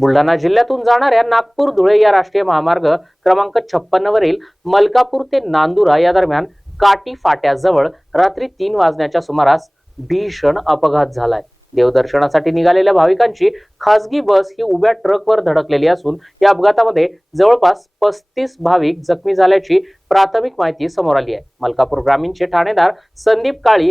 बुलढाणा जिल्ह्यातून जाणाऱ्या नागपूर धुळे या राष्ट्रीय महामार्ग क्रमांक छप्पन्न वरील मलकापूर ते नांदुरा या दरम्यान काटी फाट्याजवळ रात्री तीन वाजण्याच्या सुमारास भीषण अपघात झालाय. देवदर्शनासाठी निघालेल्या भाविकांची खासगी बस ही उभ्या ट्रकवर धडकलेली असून या अपघातामध्ये जवळपास पस्तीस भाविक जखमी झाल्याची प्राथमिक माहिती समोर आली आहे. मलकापूर ग्रामीणचे ठाणेदार संदीप काळी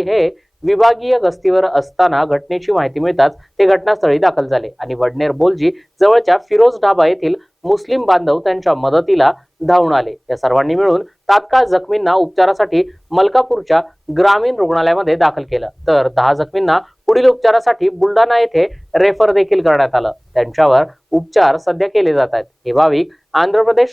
हे विभागीय गस्तीवर असताना घटनेची माहिती मिळताच ते घटनास्थळी दाखल झाले. आणि वडनेर बोलजी जवळच्या फिरोज ढाबा येथील मुस्लिम बांधव त्यांच्या मदतीला धावून आले. या सर्वांनी मिळून तात्काळ जखमींना उपचारासाठी मलकापूरच्या ग्रामीण रुग्णालयामध्ये दाखल केलं. तर दहा जखमींना पुढील उपचारासाठी बुलढाणा येथे रेफर देखील करण्यात आलं. त्यांच्यावर उपचार सध्या केले जात आहेत. हे भाविक आंध्र प्रदेश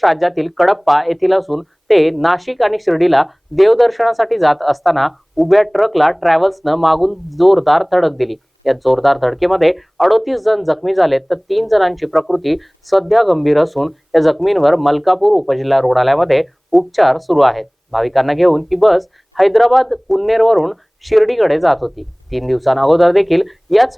राज्यातील कडप्पा येथील असून ते नाशिक आणि शिर्डीला देवदर्शनासाठी जात असताना उभ्या ट्रकला ट्रॅव्हल्सनं मागून जोरदार धडक दिली. या जोरदार धडकेमध्ये अडोतीस जण जखमी झाले तर तीन जणांची प्रकृती सध्या गंभीर असून या जखमींवर मलकापूर उपजिल्हा रुग्णालयामध्ये उपचार सुरू आहेत. भाविकांना घेऊन ही बस हैदराबाद कुन्नेरवरून शिर्डीकडे जात होती. तीन दिवसांअगोदर देखील याच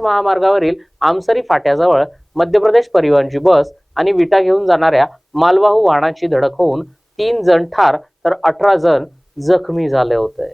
महामार्गावरील आमसरी फाट्याजवळ मध्य प्रदेश परिवहनची बस आणि विटा घेऊन जाणाऱ्या मालवाहू वाहनाची धडक होऊन तीन जण ठार तर अठरा जण जखमी झाले होते.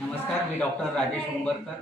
नमस्कार मी डॉक्टर राजेश उंबरकर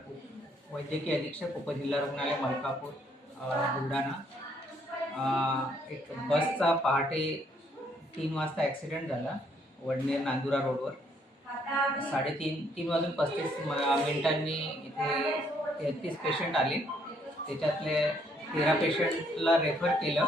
वैद्यकीय अधीक्षक उपजिल्हा रुग्णालय मलकापूर बुलढाणा. एक बसचा पहाटे तीन वाजता ॲक्सिडेंट झाला वडनेर नांदुरा रोडवर साडेतीन तीन वाजून पस्तीस मिनिटांनी इथे तेहतीस पेशंट आले. त्याच्यातले तेरा पेशंटला रेफर केलं.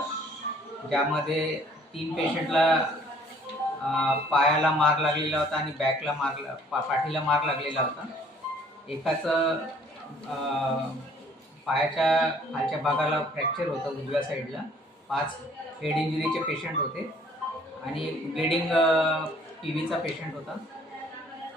ज्यामध्ये तीन पेशंटला पायाला मार लागलेला होता आणि बॅकला मार ला- पा पाठीला मार लागलेला होता. एकाचं पायाच्या खालच्या भागाला फ्रॅक्चर होतं उजव्या साईडला पाच हेड इंजुरीचे पेशंट होते. आणि एक ब्लिडिंग पी व्हीचा पेशंट होता.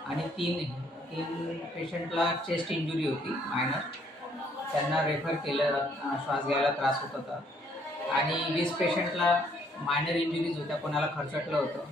आणि तीन तीन पेशंटला चेस्ट इंजुरी होती मायनर त्यांना रेफर केलं श्वास घ्यायला त्रास होत होता. आणि वीस पेशंटला मायनर इंजुरीज होत्या कोणाला खर्चटलं होतं.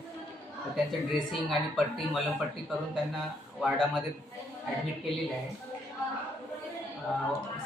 तर त्यांचं ड्रेसिंग आणि पट्टी मलमपट्टी करून त्यांना वार्डामध्ये ॲडमिट केलेले आहे.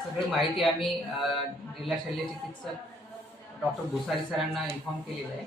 सगळी माहिती आम्ही जिल्हा शल्य चिकित्सक डॉक्टर भुसारी सरांना इन्फॉर्म केलेलं आहे.